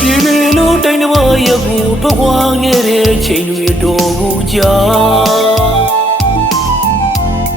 ပြေလေလို့တိုင်းတစ်ပါးရကူထွက်ခွာခဲ့တဲ့ချိန်တွေတော်ကိုကြာ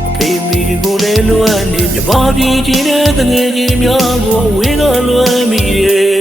အဖေမိကိုလည်းလွမ်းနေမြမပြေခြင်းတဲ့တငယ်ချင်းများကိုဝေးကလွမ်းမိတယ်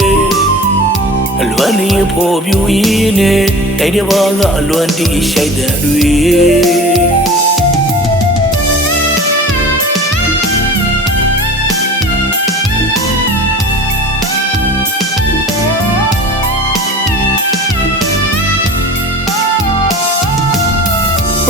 အလွမ်းနေဖို့ပြူရင်းနဲ့တိုင်းတစ်ပါးကအလွမ်းတီးရှိုက်တဲ့တွေ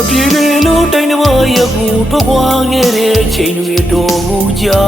မပြေလေလို့တိုင်းတစ်ပါးရကူထွက်ခွာခဲ့တဲ့ချိန်တွေတော်ကိုကြာ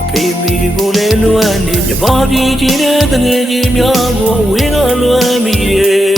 အဖေမိကိုလည်းလွမ်းနေမြမပြေခြင်းတဲ့တငယ်ချင်းများကိုဝေးကလွမ်းမိတယ်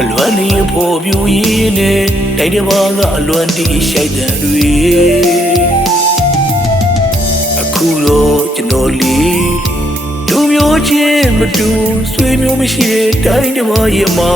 အလွမ်းနေဖို့ပြူရင်းနဲ့တိုင်းတစ်ပါးကအလွမ်းတီးရှိုက်တဲ့တွေအခုတော့ကျွန်တော် မတူဆွေမျိုးမရှိတဲ့တိုင်းတစ်ပါးရဲ့မှာ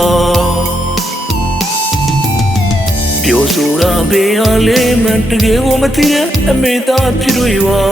ပြောဆိုတာဘေးဟာလေးမတကယ်ကိုမသိတဲ့အမေသားဖြစ်လို့ပါ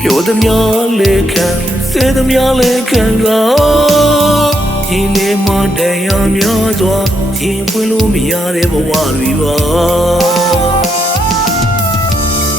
ပြောသမျှလေးခံစေသမျှလေးခံကဒီနေ့မှတရားများစွာရင်ပွင့်လို့မရတဲ့ဘဝတွေပါ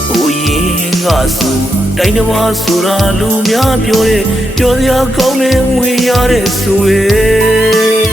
။အိုရင်ကဆို တိုင်းတစ်ပါးဆိုတာလူများပြောတဲ့ပြောစရာကောင်းတဲ့ဝင်ရတဲ့ဆိုရဲ့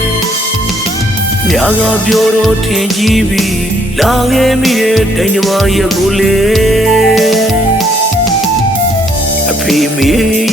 ။ညာကပြောတော့ထင်ကြီးပြီးလာခဲ့မိတဲ့တိုင်းတစ်ပါးရဲ့ကိုလေ။အဖေမေ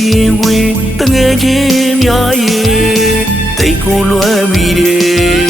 ရင်ဝင်တငယ်ချင်းများရဲ့တိတ်ကိုလွမ်းမိတယ်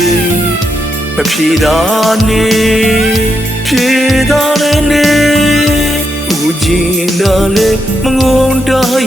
။မဖြေတာနေဖြေတာလည်းနေ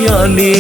ရနေ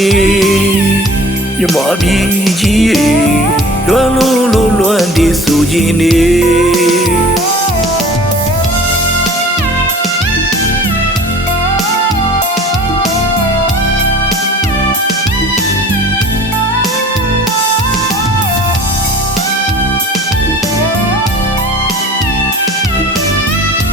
မြမပြည်ကြီးရေလွမ်းလို့လို့လွမ်းဒီစူကြီးနေ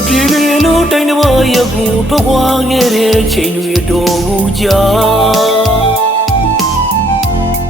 မပြေလေလို့တိုင်းတစ်ပါးရကူထွက်ခွာခဲ့တဲ့ချိန်တွေတော်ကိုကြာ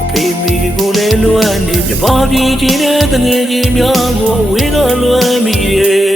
အဖေမိကိုလည်းလွမ်းနေမြမပြေခြင်းတဲ့တငယ်ချင်းများကိုဝေးကလွမ်းမိရဲ့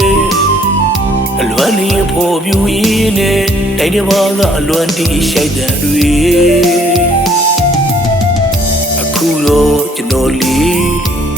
အလွမ်းနေဖို့ပြူရင်းနဲ့တိုင်းတစ်ပါးကအလွမ်းတီးရှိုက်တဲ့တွေအခုတော့ကျွန်တော်လီလူ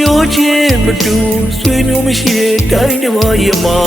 မျိုးချင်းမတူဆွေမျိုးမရှိတဲ့တိုင်းတစ်ပါးရဲ့မှာ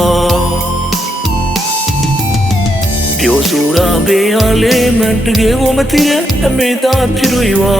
ပြောဆိုတာဘေးဟာလေးမတကယ်ကိုမသိတဲ့အမေသားဖြစ်လို့ပါ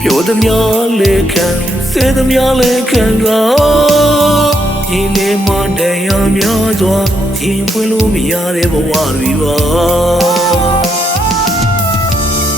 ပြောသမျှလေးခံစေသမျှလေးခံကဒီနေ့မှတရားများစွာရင်ပွင့်လို့မရတဲ့ဘဝတွေပါ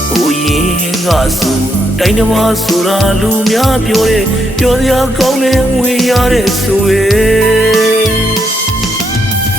။အိုရင်ကဆို တိုင်းတစ်ပါးဆိုတာလူများပြောတဲ့ပြောစရာကောင်းတဲ့ဝင်ရတဲ့ဆိုရဲ့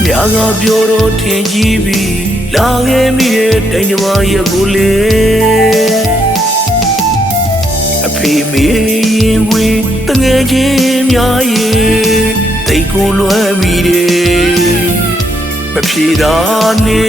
။မြာကပြောတော့ထင်ကြီးပြီးလာခဲ့မိတဲ့တိုင်းတစ်ပါးရဲ့ကိုလေ။အဖေမေရင်ဝင်တငယ်ချင်းများရဲ့တိတ်ကိုလွမ်းမိတယ်။မဖြေတာနေ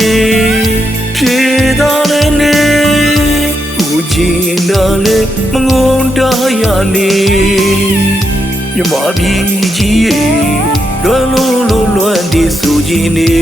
ဖြေတာလည်းနေ ဦးကျင်တာလည်းမငုံတရနေမြမပြည်ကြီးရေလွမ်းလို့လို့လွမ်းဒီစူကြီးနေ